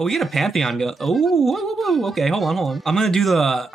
Oh, we get a Pantheon go. Oh, whoa, whoa, whoa. okay, hold on, hold on. I'm gonna do the.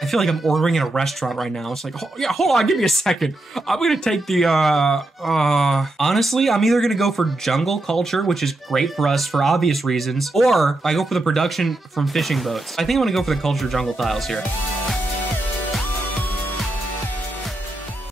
I feel like I'm ordering in a restaurant right now. It's like, oh, yeah, hold on, give me a second. I'm gonna take the. uh uh Honestly, I'm either gonna go for jungle culture, which is great for us for obvious reasons, or I go for the production from fishing boats. I think I'm gonna go for the culture jungle tiles here.